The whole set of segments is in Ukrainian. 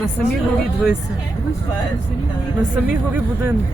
На самій горі дивися. На самій горі будинок.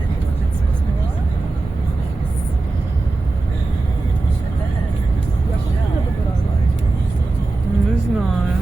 Не знаю.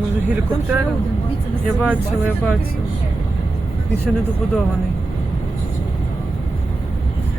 Може гелікоптером? Я бачила, я бачила. Він ще не добудований.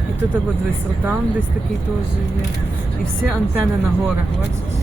І тут або десь там десь такий теж є. І всі антени на горах, бачиш?